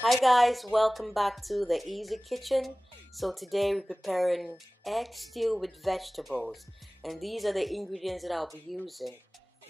Hi guys, welcome back to the Easy Kitchen. So today we're preparing egg stew with vegetables and these are the ingredients that I'll be using.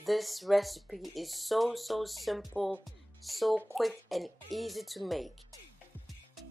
This recipe is so so simple, so quick and easy to make.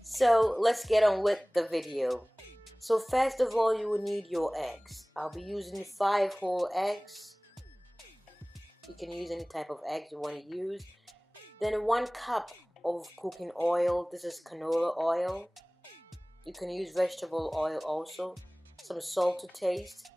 So let's get on with the video. So first of all you will need your eggs. I'll be using 5 whole eggs. You can use any type of eggs you want to use. Then 1 cup of cooking oil. This is canola oil. You can use vegetable oil also. Some salt to taste.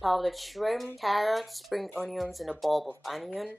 Powdered shrimp, carrots, spring onions, and a bulb of onion.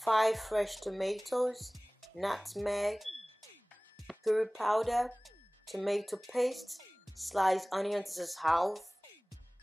5 fresh tomatoes, nutmeg, curry powder, tomato paste, sliced onions, is half,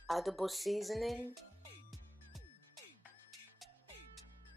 adobo seasoning,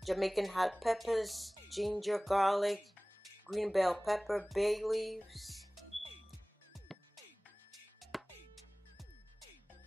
Jamaican hot peppers, ginger, garlic, green bell pepper, bay leaves.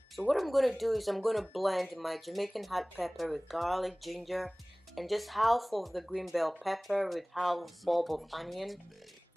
So what I'm going to do is I'm going to blend my Jamaican hot pepper with garlic, ginger, and just half of the green bell pepper with half bulb of onion.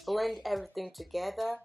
Blend everything together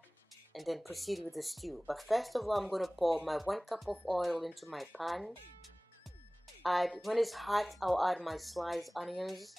and then proceed with the stew. But first of all, I'm going to pour my one cup of oil into my pan. Add, when it's hot, I'll add my sliced onions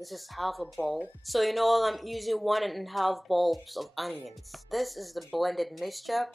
this is half a bulb. So in all, I'm using one and a half bulbs of onions. This is the blended mixture.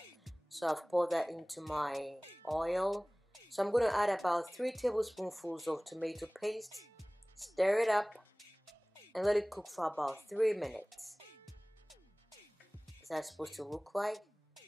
So I've poured that into my oil. So I'm going to add about 3 tablespoonfuls of tomato paste. Stir it up and let it cook for about 3 minutes. Is that supposed to look like?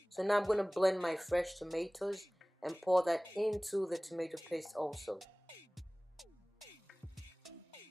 So now I'm going to blend my fresh tomatoes and pour that into the tomato paste also.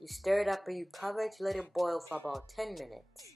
You stir it up and you cover it, let it boil for about 10 minutes.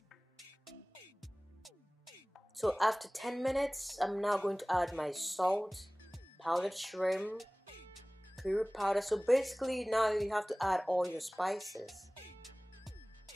So after 10 minutes, I'm now going to add my salt, powdered shrimp, curry powder. So basically now you have to add all your spices.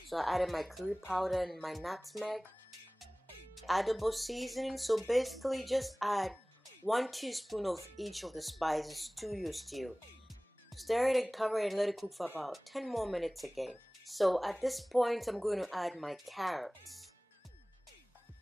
So I added my curry powder and my nutmeg. Adobo seasoning. So basically just add one teaspoon of each of the spices to your stew. Stir it and cover and let it cook for about 10 more minutes again. So at this point, I'm going to add my carrots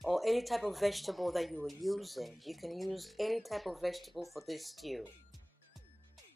or any type of vegetable that you are using. You can use any type of vegetable for this stew.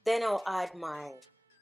Then I'll add my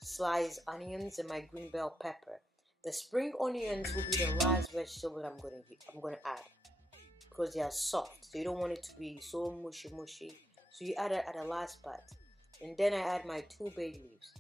sliced onions and my green bell pepper. The spring onions will be the last vegetable I'm going to I'm going to add because they are soft. So you don't want it to be so mushy mushy. So you add it at the last part and then I add my two bay leaves.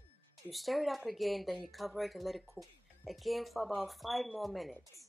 You stir it up again, then you cover it and let it cook again for about 5 more minutes.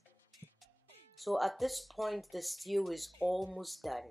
So at this point, the stew is almost done.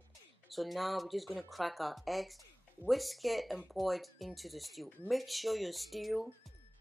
So now we're just going to crack our eggs, whisk it and pour it into the stew. Make sure your stew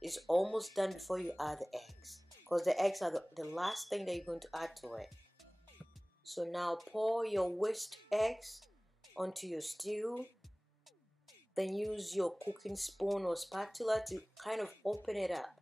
is almost done before you add the eggs because the eggs are the, the last thing that you're going to add to it. So now pour your whisked eggs onto your stew then use your cooking spoon or spatula to kind of open it up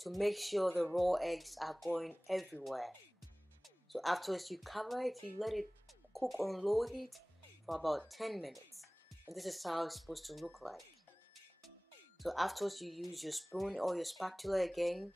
to make sure the raw eggs are going everywhere. So afterwards you cover it, you let it cook on low heat for about 10 minutes. And this is how it's supposed to look like. So afterwards you use your spoon or your spatula again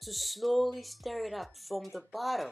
to slowly stir it up from the bottom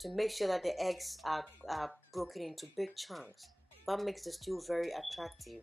to make sure that the eggs are, are broken into big chunks. That makes the stew very attractive.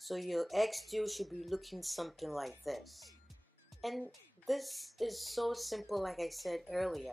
So your egg stew should be looking something like this. And this is so simple like I said earlier.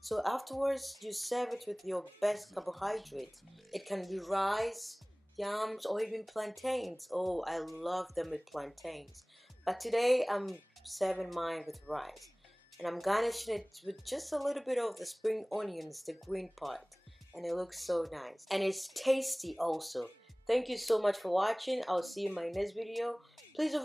So afterwards you serve it with your best carbohydrate. It can be rice, yams or even plantains. Oh, I love them with plantains. But today I'm serving mine with rice. And I'm garnishing it with just a little bit of the spring onions, the green part. And it looks so nice. And it's tasty also. Thank you so much for watching. I'll see you in my next video. Please don't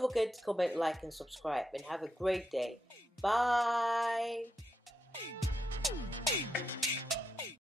forget to comment, like, and subscribe. And have a great day. Bye.